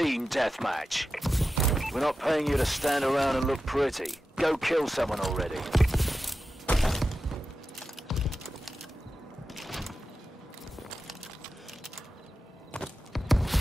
deathmatch. We're not paying you to stand around and look pretty. Go kill someone already.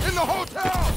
In the hotel!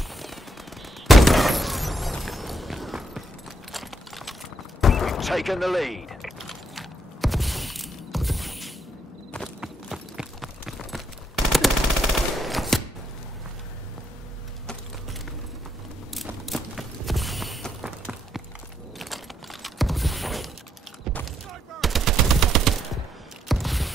We've taken the lead.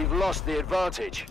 We've lost the advantage.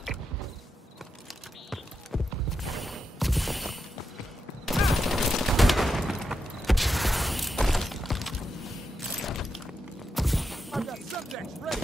I've got Semtex ready.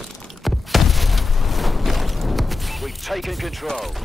We've taken control.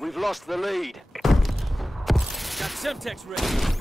We've lost the lead. Got Semtex ready.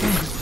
Mm.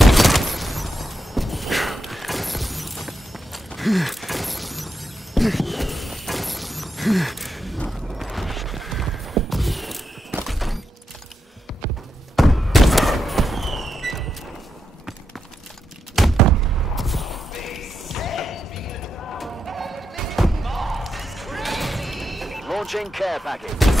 Launching care package.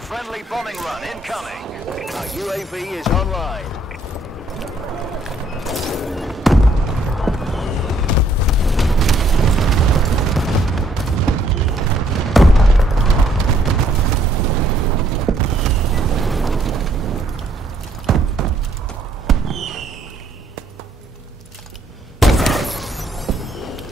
Friendly bombing run incoming. Our UAV is online.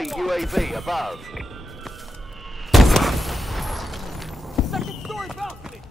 Friendly UAV above. Second story balcony!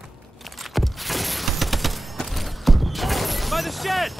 By the shed!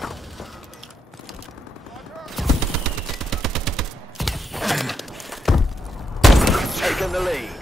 Taken the lead.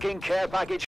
Marking care package